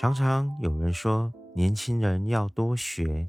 常常有人说，年轻人要多学，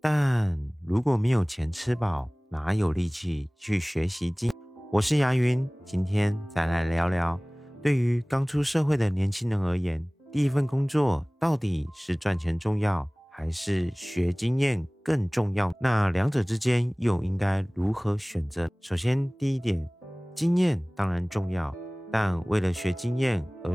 但如果没有钱吃饱，哪有力气去学习经？我是牙云，今天再来聊聊，对于刚出社会的年轻人而言，第一份工作到底是赚钱重要，还是学经验更重要？那两者之间又应该如何选择？首先，第一点，经验当然重要，但为了学经验而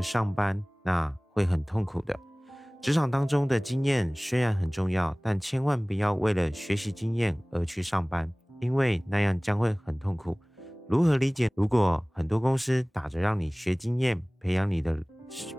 上班，那会很痛苦的。职场当中的经验虽然很重要，但千万不要为了学习经验而去上班，因为那样将会很痛苦。如何理解？如果很多公司打着让你学经验、培养你的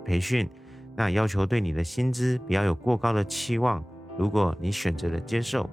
培训，那要求对你的薪资不要有过高的期望。如果你选择了接受，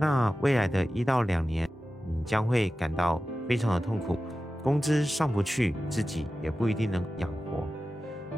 那未来的一到两年，你将会感到非常的痛苦，工资上不去，自己也不一定能养活。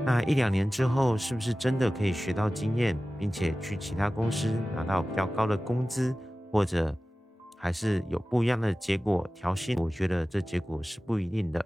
那一两年之后，是不是真的可以学到经验，并且去其他公司拿到比较高的工资，或者？还是有不一样的结果，调薪，我觉得这结果是不一定的。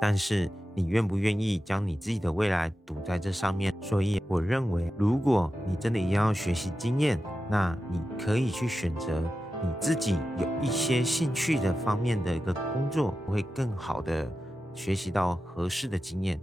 但是你愿不愿意将你自己的未来赌在这上面？所以我认为，如果你真的一样要学习经验，那你可以去选择你自己有一些兴趣的方面的一个工作，会更好的学习到合适的经验。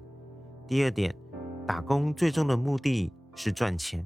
第二点，打工最终的目的是赚钱。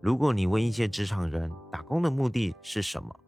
如果你问一些职场人，打工的目的是什么？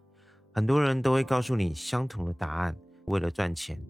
很多人都会告诉你相同的答案，为了赚钱。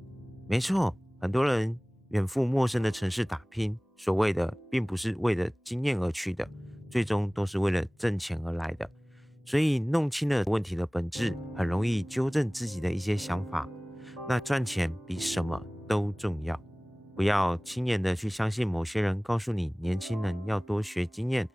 没错，很多人远赴陌生的城市打拼，所谓的并不是为了经验而去的，最终都是为了挣钱而来的。所以弄清了问题的本质，很容易纠正自己的一些想法。那赚钱比什么都重要，不要轻言的去相信某些人告诉你，年轻人要多学经验。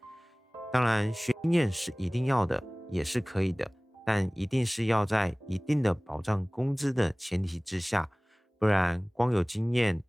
当然，学经验是一定要的，也是可以的。但一定是要在一定的保障工资的前提之下，不然光有经验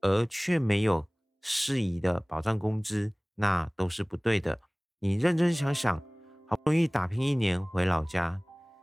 而却没有适宜的保障工资，那都是不对的。你认真想想，好不容易打拼一年回老家，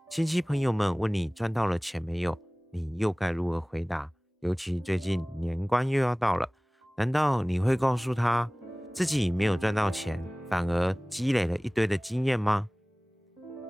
亲戚朋友们问你赚到了钱没有，你又该如何回答？尤其最近年关又要到了，难道你会告诉他自己没有赚到钱，反而积累了一堆的经验吗？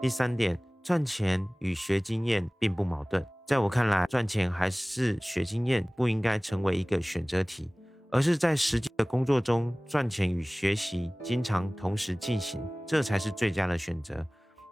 第三点。赚钱与学经验并不矛盾，在我看来，赚钱还是学经验不应该成为一个选择题，而是在实际的工作中，赚钱与学习经常同时进行，这才是最佳的选择。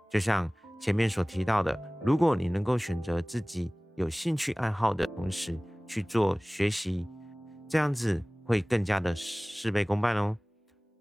就像前面所提到的，如果你能够选择自己有兴趣爱好的同时去做学习，这样子会更加的事倍功半哦。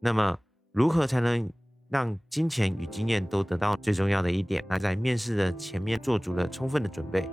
那么，如何才能？让金钱与经验都得到最重要的一点，那在面试的前面做足了充分的准备，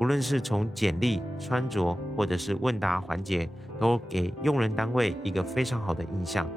无论是从简历、穿着，或者是问答环节，都给用人单位一个非常好的印象，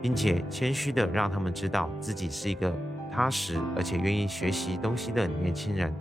并且谦虚的让他们知道自己是一个踏实而且愿意学习东西的年轻人。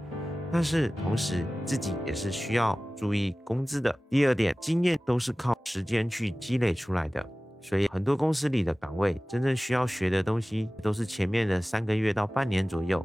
但是同时自己也是需要注意工资的。第二点，经验都是靠时间去积累出来的。所以很多公司里的岗位，真正需要学的东西都是前面的三个月到半年左右，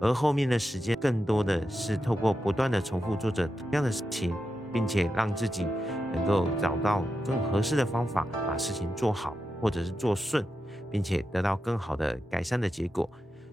而后面的时间更多的是透过不断的重复做着同样的事情，并且让自己能够找到更合适的方法把事情做好，或者是做顺，并且得到更好的改善的结果。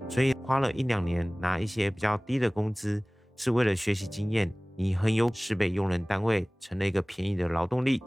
所以花了一两年拿一些比较低的工资，是为了学习经验，你很有是被用人单位成了一个便宜的劳动力。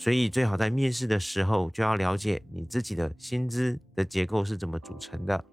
所以最好在面试的时候就要了解你自己的薪资的结构是怎么组成的，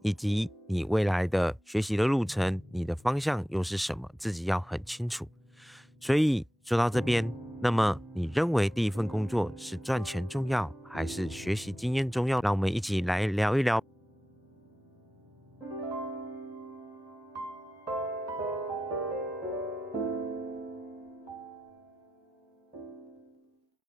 以及你未来的学习的路程，你的方向又是什么，自己要很清楚。所以说到这边，那么你认为第一份工作是赚钱重要，还是学习经验重要？让我们一起来聊一聊。